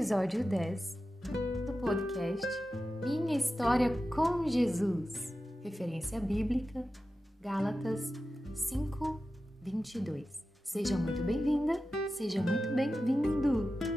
episódio 10 do podcast Minha História com Jesus, referência bíblica, Gálatas 5, 22. Seja muito bem-vinda, seja muito bem-vindo!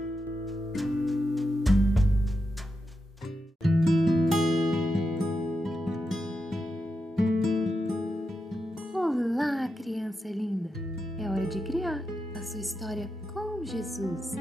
Criança linda! É hora de criar a sua história com Jesus.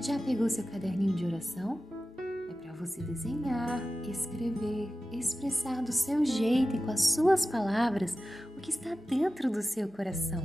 Já pegou seu caderninho de oração? É para você desenhar, escrever, expressar do seu jeito e com as suas palavras o que está dentro do seu coração.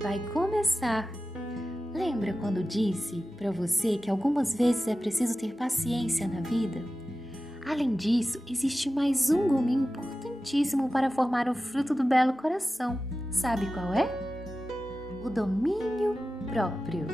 Vai começar! Lembra quando disse para você que algumas vezes é preciso ter paciência na vida? Além disso, existe mais um gominho importantíssimo para formar o fruto do belo coração. Sabe qual é? O domínio próprio.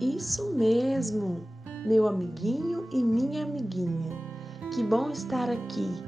Isso mesmo, meu amiguinho e minha amiguinha. Que bom estar aqui.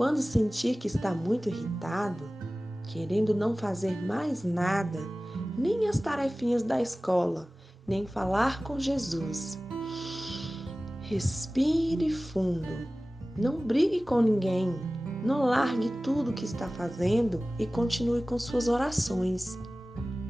Quando sentir que está muito irritado, querendo não fazer mais nada, nem as tarefinhas da escola, nem falar com Jesus. Respire fundo. Não brigue com ninguém. Não largue tudo o que está fazendo e continue com suas orações.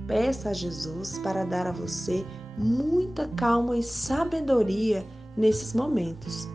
Peça a Jesus para dar a você muita calma e sabedoria nesses momentos.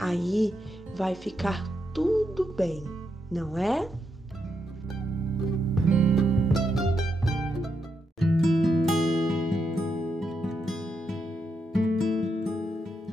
Aí vai ficar bem, não é?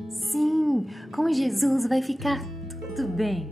Sim, com Jesus vai ficar tudo bem.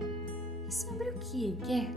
E sobre o que quer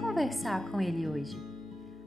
conversar com Ele hoje?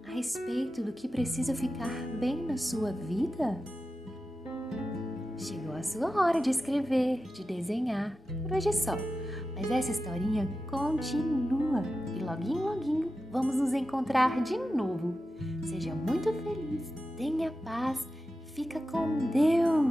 A respeito do que precisa ficar bem na sua vida? Chegou a sua hora de escrever, de desenhar. Por hoje é só. Mas essa historinha continua. E loguinho, loguinho, vamos nos encontrar de novo. Seja muito feliz, tenha paz fica com Deus.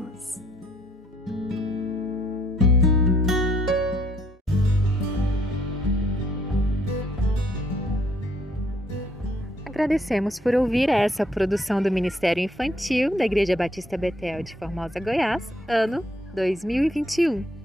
Agradecemos por ouvir essa produção do Ministério Infantil da Igreja Batista Betel de Formosa, Goiás, ano 2021.